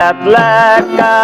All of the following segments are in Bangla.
লেখা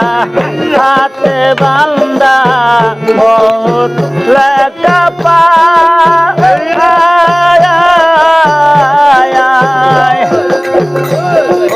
হাতে বান্দা বহুত লেখা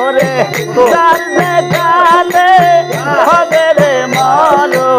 ওরে জানবে কালে হবে রে মরো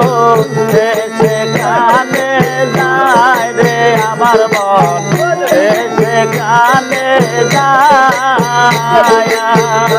সে সেখানে যায় রে আমার মন। সে সেখানে যায় আয়াত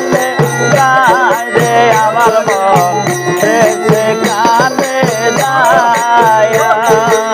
কালে যায় রে আমার মন সে কালে যায়। পেটের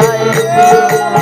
লেখন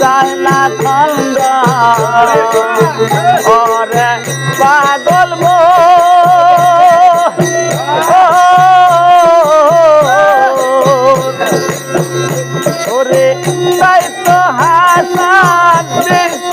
যায় না খন্দ ওরে পাগল মো। ওরে তাই তো হাসান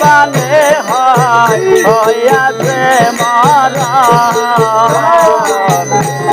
পালে হয়, হইয়াছে মারা।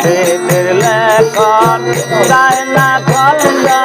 পেটের লেখন যায় না খন্দা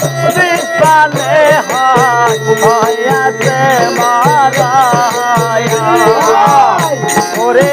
হাসান পালে হয় হইয়াছে মারা ওরে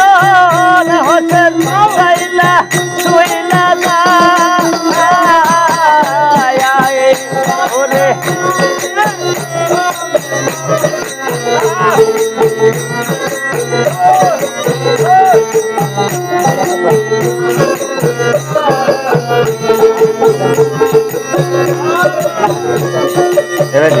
এবারে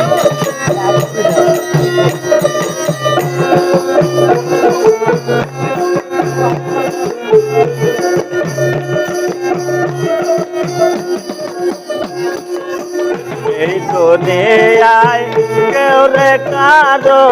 এই দুনিয়ায় কেউ রে কারও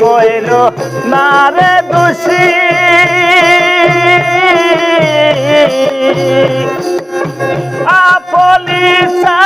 কইল না রে দোষী আপনি চাই বাজবে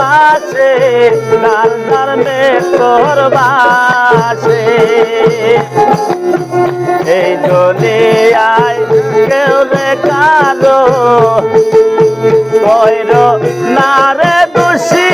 বাসে ডাল ডাল মে করবাসে এই দুনিয়ায় কেউ রে কারও কইর না রে দোষী।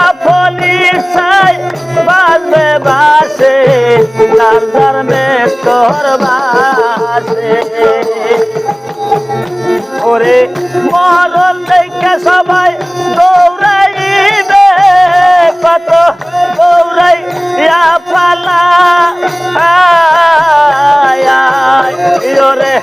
আপনি সাই বাসে বাসে। সবাই দৌড়াই দে কত দৌড়াই পালা রে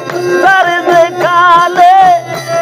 সর্দ কালে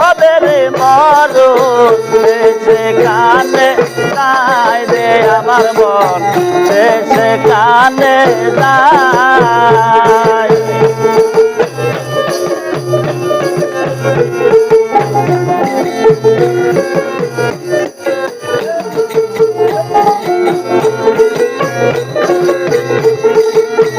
হবে রে মরো সে কানে তাই রে আমার মন, সে কানে তাই Thank you.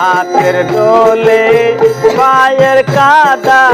হাতের ডোলে পায়ের কাদা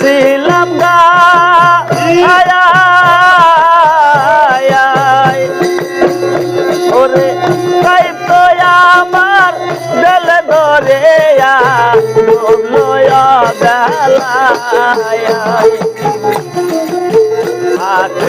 ছিলাম গা।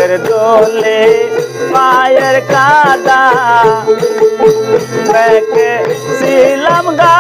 হাতের দোলে পায়ের কাদা। বেকে ছিলাম গা।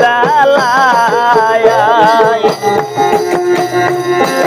বেলায়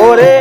ওরে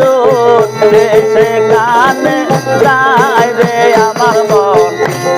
মরু দেশে কানে যায় রে আমার মন।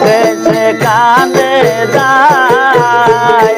দেশে কানে যায়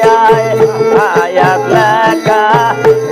আয়াত লেখা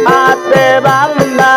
হাতে বান্দা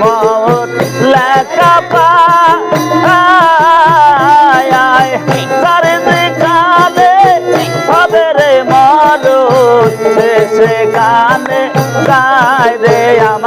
মত লেখা পা। শেষে কানে গায় রে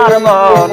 আমার মন।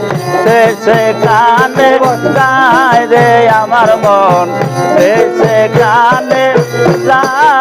সে কানে যায় রে আমার মন। সে কানে যায়